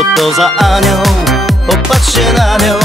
Co to za anioł? Popatrzcie na nią.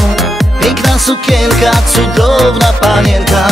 Piękna sukienka, cudowna panienka.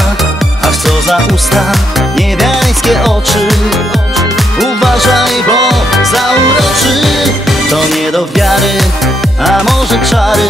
Ach co za usta, niebiańskie oczy. Uważaj, bo zauroczy. To nie do wiary, a może czary.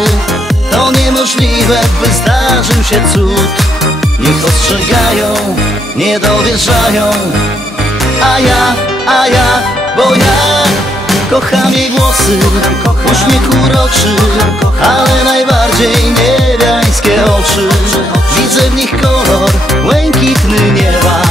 To niemożliwe, by zdarzył się cud. Niech ostrzegają, nie dowierzają. A ja, a ja, bo ja Kocham jej głosy, uroczy Ale najbardziej niebiańskie oczy. Widzę w nich kolor błękitny nieba.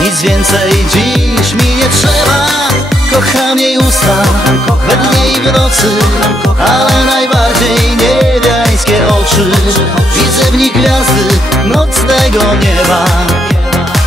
Nic więcej dziś mi nie trzeba Kocham jej usta, we dnie i w nocy Ale najbardziej niebiańskie oczy. Widzę w nich gwiazdy nocnego nieba.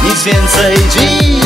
Nic więcej dziś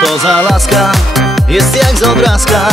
Co to za laska? Jest jak z obrazka.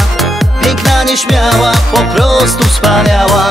Piękna, nieśmiała, po prostu wspaniała.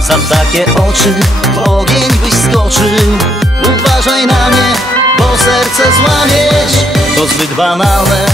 Za takie oczy w ogień byś skoczył Uważaj na mnie, bo serce złamiesz. To zbyt banalne,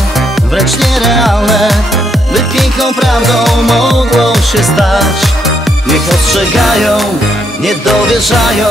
wręcz nierealne. By piękną prawdą mogło się stać. Niech ostrzegają, nie dowierzają.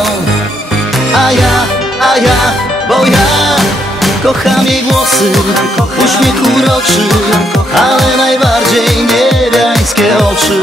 A ja, a ja, bo ja Kocham jej głosy, uśmiech uroczy Ale najbardziej niebiańskie oczy.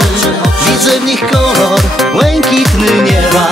Widzę w nich kolor błękitny nieba.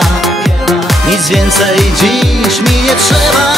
Nic więcej dziś mi nie trzeba.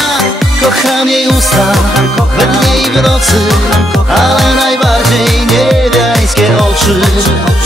Kocham jej usta, we dnie i w nocy Ale najbardziej niebiańskie oczy.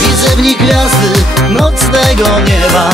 Widzę w nich gwiazdy nocnego nieba.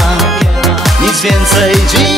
Nic więcej dziś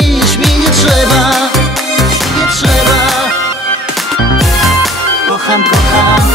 Kocham, kocham.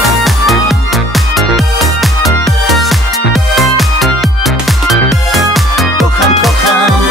Kocham, kocham.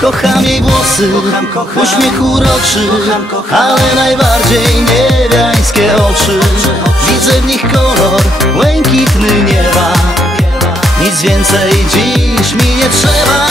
Kocham jej włosy, uśmiech uroczy Ale najbardziej niebiańskie oczy. Widzę w nich kolor błękitny nieba. Nic więcej dziś mi nie trzeba.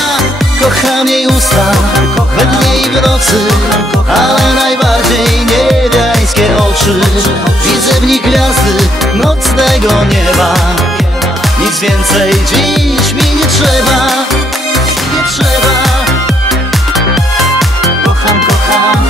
Kocham jej usta, nocnego nieba. Nic więcej dziś mi nie trzeba Nie trzeba. Kocham, kocham.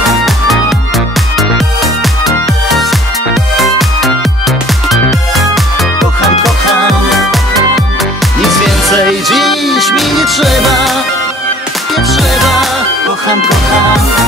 Kocham, kocham. Nic więcej dziś mi nie trzeba Nie trzeba. Kocham, kocham